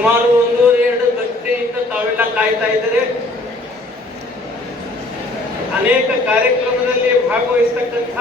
ಸುಮಾರು ಒಂದು ಎರಡು ಗಂಟೆಯಿಂದ ತಾವೆಲ್ಲ ಕಾಯ್ತಾ ಇದ್ದಾರೆ ಅನೇಕ ಕಾರ್ಯಕ್ರಮದಲ್ಲಿ ಭಾಗವಹಿಸ್ತಕ್ಕಂಥ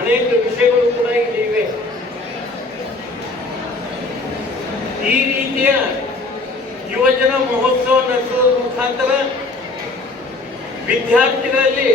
ಅನೇಕ ವಿಷಯಗಳು ಕೂಡ ಇಲ್ಲಿ ಇವೆ. ಈ ರೀತಿಯ ಯುವಜನ ಮಹೋತ್ಸವ ನಡೆಸುವ ಮುಖಾಂತರ ವಿದ್ಯಾರ್ಥಿಗಳಲ್ಲಿ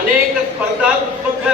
ಅನೇಕ ಸ್ಪರ್ಧಾತ್ಮಕ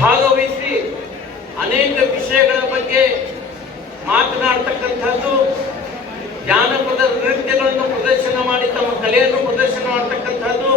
ಭಾಗವಹಿಸಿ ಅನೇಕ ವಿಷಯಗಳ ಬಗ್ಗೆ ಮಾತನಾಡ್ತಕ್ಕಂಥದ್ದು ಜಾನಪದ ನೃತ್ಯಗಳನ್ನು ಪ್ರದರ್ಶನ ಮಾಡಿ, ತಮ್ಮ ಕಲೆಯನ್ನು ಪ್ರದರ್ಶನ ಮಾಡ್ತಕ್ಕಂಥದ್ದು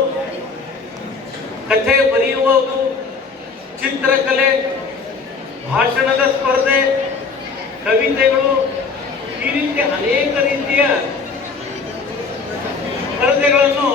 ಕಥೆ ಬರೆಯುವುದು, ಚಿತ್ರಕಲೆ, ಭಾಷಣದ ಸ್ಪರ್ಧೆ, ಕವಿತೆಗಳು ಈ ರೀತಿ ಅನೇಕ ರೀತಿಯ ಸ್ಪರ್ಧೆಗಳನ್ನು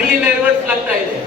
ಇಲ್ಲಿ ನೆರವೇರಿಸಲಾಗ್ತಾ ಇದೆ.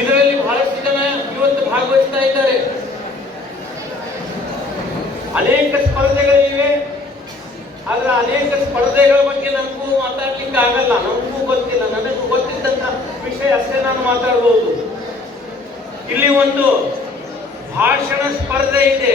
ಇದರಲ್ಲಿ ಬಹಳಷ್ಟು ಜನ ಇವತ್ತು ಭಾಗವಹಿಸ್ತಾ ಇದ್ದಾರೆ. ಅನೇಕ ಸ್ಪರ್ಧೆಗಳಿವೆ. ಆದ್ರೆ ಅನೇಕ ಸ್ಪರ್ಧೆಗಳ ಬಗ್ಗೆ ನನಗೂ ಮಾತಾಡ್ಲಿಕ್ಕೆ ಆಗಲ್ಲ ನನಗೂ ಗೊತ್ತಿಲ್ಲ. ನನಗೂ ಗೊತ್ತಿದ್ದಂತ ವಿಷಯ ಅಷ್ಟೇ ನಾನು ಮಾತಾಡ್ಬೋದು. ಇಲ್ಲಿ ಒಂದು ಭಾಷಣ ಸ್ಪರ್ಧೆ ಇದೆ.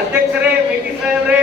ಅಧ್ಯಕ್ಷರೇ, ಮಿಟಿ ಸಾಹೇಬ್ರೆ,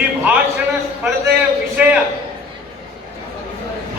ಈ ಭಾಷಣ ಸ್ಪರ್ಧೆಯ ವಿಷಯ,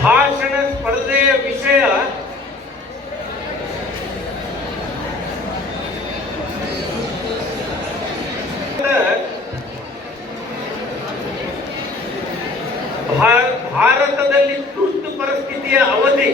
ಭಾಷಣ ಸ್ಪರ್ಧೆಯ ವಿಷಯ ಭಾರತದಲ್ಲಿ ತುರ್ತು ಪರಿಸ್ಥಿತಿಯ ಅವಧಿ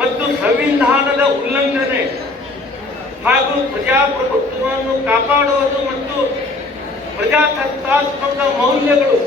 ಮತ್ತು ಸಂವಿಧಾನದ ಉಲ್ಲಂಘನೆ ಹಾಗೂ ಪ್ರಜಾಪ್ರಭುತ್ವವನ್ನು ಕಾಪಾಡುವುದು ಮತ್ತು ಪ್ರಜಾಸತ್ತಾತ್ಮಕ ಮೌಲ್ಯಗಳು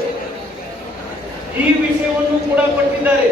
ಈ ವಿಷಯವನ್ನು ಕೂಡ ಕೊಟ್ಟಿದ್ದಾರೆ.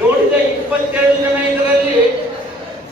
ನೋಡಿದ ಇಪ್ಪತ್ತೆರಡು ಜನ ಇದರಲ್ಲಿ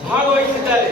ಭಾಗವಹಿಸಿದ್ದಾರೆ.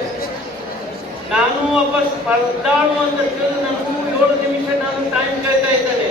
ನಾನು ಒಬ್ಬ ಸ್ಪರ್ಧಾಳು ಅಂತ ನನಗೂ ಏಳು ನಿಮಿಷ ನಾನು ಟೈಮ್ ಕೇಳ್ತಾ ಇದ್ದೇನೆ.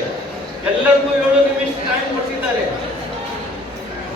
ಎಲ್ಲರಿಗೂ ಏಳು ನಿಮಿಷ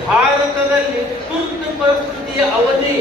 ಭಾರತದಲ್ಲಿ ತುರ್ತು ಪರಿಸ್ಥಿತಿಯ ಅವಧಿ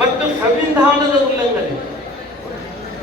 ಮತ್ತು ಸಂವಿಧಾನದ ಉಲ್ಲಂಘನೆ.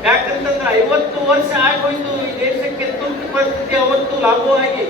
ಯಾಕಂತಂದ್ರೆ ಐವತ್ತು ವರ್ಷ ಆಗೋಯ್ತು ಈ ದೇಶಕ್ಕೆ ತುರ್ತು ಪರಿಸ್ಥಿತಿ ಅವತ್ತು ಲಾಭವಾಗಿ.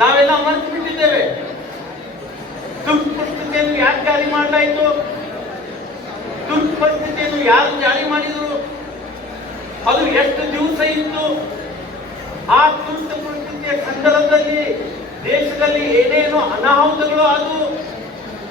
ನಾವೆಲ್ಲ ಮರ್ತು ಬಿಟ್ಟಿದ್ದೇವೆ ತುರ್ತು ಪರಿಸ್ಥಿತಿಯನ್ನು ಯಾಕೆ ಜಾರಿ ಮಾಡಲಾಯಿತು? ತುರ್ತು ಪರಿಸ್ಥಿತಿಯನ್ನು ಯಾರು ಜಾರಿ ಮಾಡಿದರು? ಅದು ಎಷ್ಟು ದಿವಸ ಇತ್ತು? ಆ ತುರ್ತು ಪರಿಸ್ಥಿತಿಯ ಸಂದರ್ಭದಲ್ಲಿ ದೇಶದಲ್ಲಿ ಏನೇನು ಅನಾಹುತಗಳು ಅದು,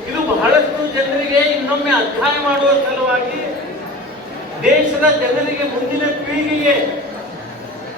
ಇದು ಬಹಳಷ್ಟು ಜನರಿಗೆ ಇನ್ನೊಮ್ಮೆ ಅಧ್ಯಯನ ಮಾಡುವ ಸಲುವಾಗಿ ದೇಶದ ಜನರಿಗೆ ಮುಂದಿನ ಪೀಳಿಗೆಗೆ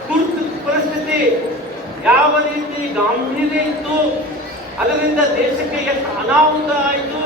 ತುರ್ತು ಪರಿಸ್ಥಿತಿ ಯಾವ ರೀತಿ ಗಾಂಭೀರ್ಯ ಇತ್ತು, ಅದರಿಂದ ದೇಶಕ್ಕೆ ಎಷ್ಟು ಅನಾಹುತ ಆಯಿತು,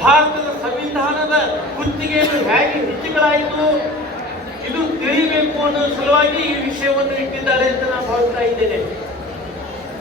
ಭಾರತದ ಸಂವಿಧಾನದ ಗುತ್ತಿಗೆಯನ್ನು ಹೇಗೆ ಮಿತಿಗಳಾಯಿತು ಇದು ತಿಳಿಯಬೇಕು ಅನ್ನೋ ಸಲುವಾಗಿ ಈ ವಿಷಯವನ್ನು ಇಟ್ಟಿದ್ದಾರೆ ಅಂತ ನಾನು ಭಾವಿಸ್ತಾ ಇದ್ದೇನೆ.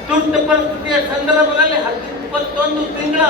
ತುರ್ತು ಪರಿಸ್ಥಿತಿಯ ಸಂದರ್ಭದಲ್ಲಿ ಇಪ್ಪತ್ತೊಂದು ತಿಂಗಳ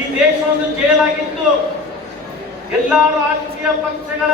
ಈ ದೇಶವನ್ನು ಜೈಲಾಗಿತ್ತು. ಎಲ್ಲ ರಾಜಕೀಯ ಪಕ್ಷಗಳ,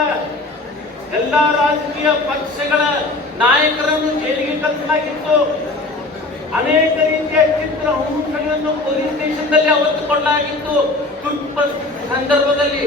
ಎಲ್ಲ ರಾಜಕೀಯ ಪಕ್ಷಗಳ ನಾಯಕರನ್ನು ಜೈಲಿಗೆ ಕಳಿಸಲಾಗಿತ್ತು ಅನೇಕ ರೀತಿಯ ಚಿತ್ರ ಹುಂಸಗಳನ್ನು ಪೊಲೀಸ್ ಸ್ಟೇಷನ್ದಲ್ಲಿ ಅವತ್ತುಕೊಳ್ಳಲಾಗಿತ್ತು ತುರ್ತು ಪರಿಸ್ಥಿತಿ ಸಂದರ್ಭದಲ್ಲಿ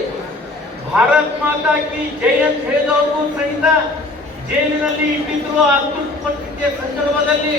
ಭಾರತ್ ಮಾತಾ ಕಿ ಜೈ ಅಂತ ಹೇಳಿದವರು ಸಹಿತ ಜೈಲಿನಲ್ಲಿ ಇಟ್ಟಿದ್ರು ಆ ತುರ್ತು ಪರಿಸ್ಥಿತಿಯ ಸಂದರ್ಭದಲ್ಲಿ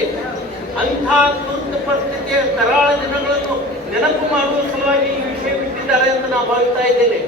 ಅಂಥ ತುರ್ತು ಪರಿಸ್ಥಿತಿಯ ಕರಾಳ ದಿನಗಳನ್ನು ನೆನಪು ಮಾಡುವ ಸಲುವಾಗಿ ಈ ವಿಷಯ ಬಿಟ್ಟಿದ್ದಾರೆ ಅಂತ ನಾನು ಭಾವಿಸ್ತಾ ಇದ್ದೇನೆ.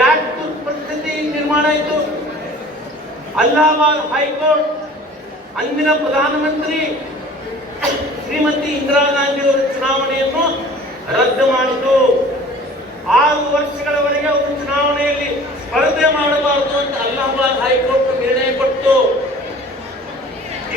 ಯಾಕೆ ತುರ್ತು ಪರಿಸ್ಥಿತಿ ನಿರ್ಮಾಣ ಆಯಿತು? ಅಲಹಾಬಾದ್ ಹೈಕೋರ್ಟ್ ಅಂದಿನ ಪ್ರಧಾನಮಂತ್ರಿ ಶ್ರೀಮತಿ ಇಂದಿರಾ ಗಾಂಧಿ ಅವರ ಚುನಾವಣೆಯನ್ನು ರದ್ದು ಮಾಡಿತು. ಆರು ವರ್ಷಗಳವರೆಗೆ ಅವರು ಚುನಾವಣೆಯಲ್ಲಿ ಸ್ಪರ್ಧೆ ಮಾಡಬಾರದು ಅಂತ ಅಲಹಾಬಾದ್ ಹೈಕೋರ್ಟ್ ನಿರ್ಣಯ ಕೊಟ್ಟು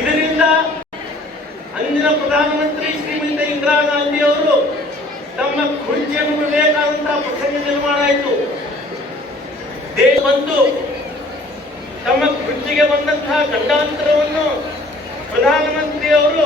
ಇದರಿಂದ ಅಂದಿನ ಪ್ರಧಾನಮಂತ್ರಿ ಶ್ರೀಮತಿ ಇಂದಿರಾ ಗಾಂಧಿ ಅವರು ತಮ್ಮ ಕುಂಚಿಯನ್ನು ಬಿಡಬೇಕಾದಂತಹ ಪ್ರಸಂಗ ನಿರ್ಮಾಣ ಆಯಿತು. ದೇಶ ಬಂತು ತಮ್ಮ ಕುಂಚಿಗೆ ಬಂದಂತಹ ಗಂಡಾಂತರವನ್ನು ಪ್ರಧಾನಮಂತ್ರಿ ಅವರು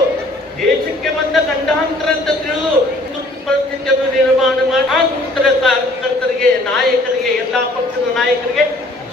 ದೇಶಕ್ಕೆ ಬಂದ ಗಂಡಾಂತರ ಅಂತ ತಿಳಿದು ತುರ್ತು ಪರಿಸ್ಥಿತಿಯನ್ನು ನಿರ್ಮಾಣ ಮಾಡಿ ಆ ಉತ್ತರ ಕಾರ್ಯಕರ್ತರಿಗೆ ನಾಯಕರಿಗೆ ಎಲ್ಲಾ ಪಕ್ಷದ ನಾಯಕರಿಗೆ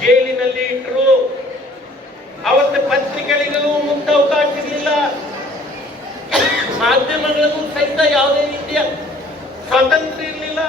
ಜೈಲಿನಲ್ಲಿ ಇಟ್ಟರು. ಅವತ್ತು ಪತ್ರಿಕೆಗಳಿಗೂ ಮುಕ್ತ ಅವಕಾಶ ಇರಲಿಲ್ಲ ಮಾಧ್ಯಮಗಳಿಗೂ ಸಹಿತ ಯಾವುದೇ ರೀತಿಯ ಸ್ವಾತಂತ್ರ್ಯ ಇರಲಿಲ್ಲ.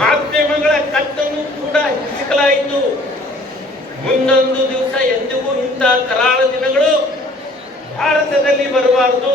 ಮಾಧ್ಯಮಗಳ ಕತ್ತನ್ನು ಕೂಡ ಹಿಡಿಸಲಾಯಿತು ಮುಂದೊಂದು ದಿವಸ ಎಂದಿಗೂ ಇಂತಹ ಕರಾಳ ದಿನಗಳು ಭಾರತದಲ್ಲಿ ಬರಬಾರದು.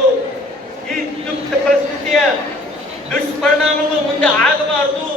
ಈ ದುಷ್ಟ ಪರಿಸ್ಥಿತಿಯ ದುಷ್ಪರಿಣಾಮಗಳು ಮುಂದೆ ಆಗಬಾರದು.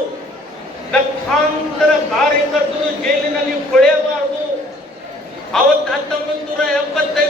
ಲಕ್ಷಾಂತರ ಕಾರ್ಯಕರ್ತರು ಜೈಲಿನಲ್ಲಿ ಕೊಳೆಯಬಾರದು. ಅವತ್ತು ಹತ್ತೊಂಬತ್ತು ನೂರ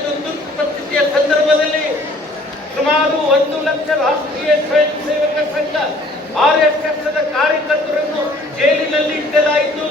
ತುರ್ತು ಪರಿಸ್ಥಿತಿಯ ಸಂದರ್ಭದಲ್ಲಿ ಸುಮಾರು ಒಂದು ಲಕ್ಷ ರಾಷ್ಟ್ರೀಯ ಸ್ವಯಂ ಸೇವಕ ಸಂಘ ಆರ್ ಎಸ್ ಕಾರ್ಯಕರ್ತರನ್ನು ಜೈಲಿನಲ್ಲಿ ಇಡಲಾಯಿತು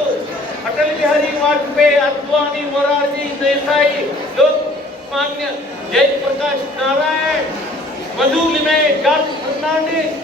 ಅಟಲ್ ಬಿಹಾರಿ ವಾಜಪೇಯಿ, ಅದ್ವಾನಿ, ಮೊರಾರ್ಜಿ, ದೇಸಾಯಿ ಲೋಕಮಾನ್ಯ ಜಯಪ್ರಕಾಶ್ ನಾರಾಯಣ್ ಮಧುಲಿಮೆ ಜಾರ್ಜ್ ಫರ್ನಾಂಡಿಸ್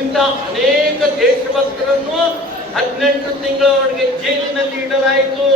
ಇಂಥ ಅನೇಕ ದೇಶಭಕ್ತರನ್ನು ಹದಿನೆಂಟು ತಿಂಗಳವರೆಗೆ ಜೈಲಿನಲ್ಲಿ ಇಡಲಾಯಿತು.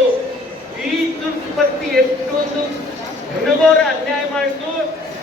ಈ ಪರಿಸ್ಥಿತಿ ಎಷ್ಟೊಂದು ಹುಡುಗರ ಅನ್ಯಾಯ ಮಾಡಿತು.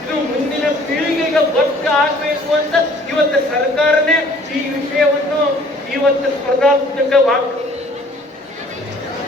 ಇದು ಮುಂದಿನ ಪೀಳಿಗೆಗೆ ಬರ್ತ ಆಗಬೇಕು ಅಂತ ಇವತ್ತು ಸರ್ಕಾರನೇ ಈ ವಿಷಯವನ್ನು ಇವತ್ತು ಸ್ಪರ್ಧಾತ್ಮಕ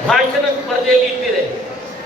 ಭಾಷಣ ಸ್ಪರ್ಧೆಯಲ್ಲಿ ಇಟ್ಟಿದೆ.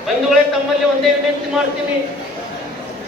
ಬಂಧುಗಳೇ, ತಮ್ಮಲ್ಲಿ ಒಂದೇ ವಿನಂತಿ ಮಾಡ್ತೀನಿ.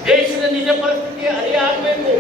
ದೇಶದ ನಿಜ ಪರಿಸ್ಥಿತಿ ಅರಿಯಾಗಬೇಕು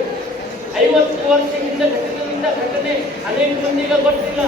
ಐವತ್ತು ವರ್ಷದಿಂದ ಘಟನೆಯಿಂದ ಘಟನೆ ಅನೇಕ ಮಂದಿಗೆ ಗೊತ್ತಿಲ್ಲ.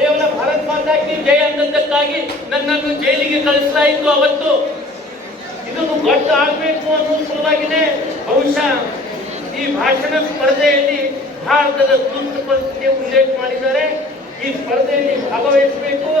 ಕೇವಲ ಭಾರತ್ ಮಾತಾಕಿ ಜಯ ಅನ್ನೋದಕ್ಕಾಗಿ ನನ್ನನ್ನು ಜೈಲಿಗೆ ಕಳಿಸಲಾಯಿತು ಅವತ್ತು. ಇದನ್ನು ಗೊತ್ತು ಆಗಬೇಕು ಅನ್ನೋ ಸಲುವಾಗಿನೇ ಬಹುಶಃ ಈ ಭಾಷಣ ಸ್ಪರ್ಧೆಯಲ್ಲಿ ಭಾರತದ ತುರ್ತು ಪರಿಸ್ಥಿತಿಯ ಉಲ್ಲೇಖ ಮಾಡಿದ್ದಾರೆ. ಈ ಸ್ಪರ್ಧೆಯಲ್ಲಿ ಭಾಗವಹಿಸಬೇಕು.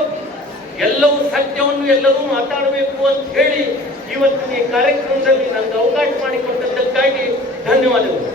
ಎಲ್ಲವೂ ಸತ್ಯವನ್ನು ಎಲ್ಲರೂ ಮಾತಾಡಬೇಕು ಅಂತ ಹೇಳಿ ಇವತ್ತಿನ ಈ ಕಾರ್ಯಕ್ರಮದಲ್ಲಿ ನನಗೆ ಅವಕಾಶ ಮಾಡಿಕೊಟ್ಟದ್ದಕ್ಕಾಗಿ ಧನ್ಯವಾದಗಳು.